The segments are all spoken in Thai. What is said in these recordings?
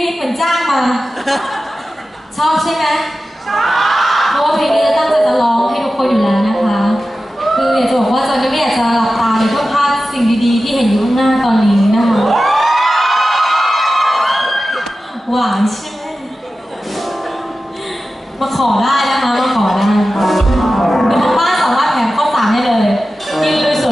รีดเหมือนจ้างมา ชอบใช่ไหมชอบเพราะว่าเพลงนี้จะตั้งใจจะร้องให้ทุกคนอยู่แล้วนะคะ คืออยากจะบอกว่าจอยก็ไม่อยากจะหลับตาเลยเพื่อพลาดสิ่งดีๆ ที่เห็นอยู่ข้างหน้าตอนนี้นะคะ หวานใช่ไหมมาขอได้นะค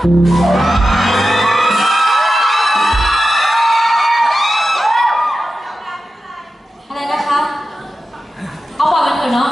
อะไรนะคะ เอาปล่อยมันเถอะเนาะ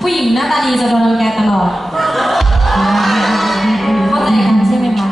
ผู้หญิงหน้าตาดีจะโดนรังแกตลอด เข้าใจกันใช่ไหมคะ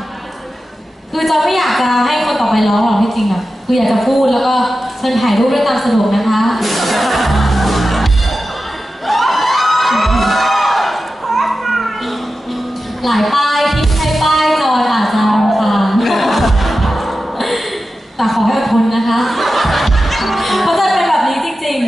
คือจอยไม่อยากจะให้คนต่อไปร้องหรอกที่จริงอะคืออยากจะพูดแล้วก็เชิญถ่ายรูปด้วยตามสะดวกนะคะ ที่ใช่ป้ายจอยอาจจะรำคาญแต่ขอให้อดทนนะคะ เพราะจะเป็นแบบนี้จริง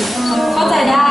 ๆ เข้าใจได้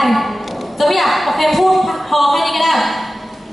จะไม่อยากโอเคพูดพอแค่นี้ก็ได้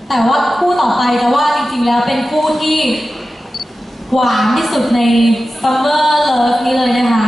แต่ว่าคู่ต่อไปจะว่าจริงๆแล้วเป็นคู่ที่หวานที่สุดใน Summer Love นี้เลยนะคะ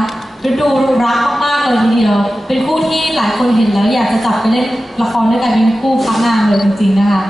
ฤดูรักมากๆเลยทีเดียว เป็นคู่ที่หลายคนเห็นแล้ว อยากจะจับไปเล่นละครด้วยกันเป็นคู่พักนางเลยจริงๆนะคะ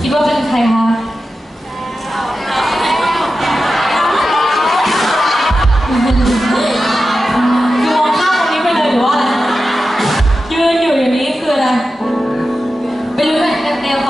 คิดว่าเป็นใครคะ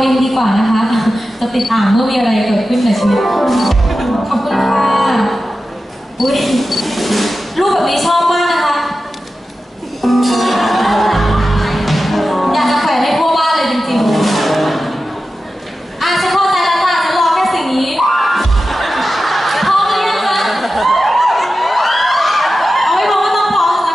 เองดีกว่านะคะ จะติดอ่างเมื่อมีอะไรเกิดขึ้นในชีวิต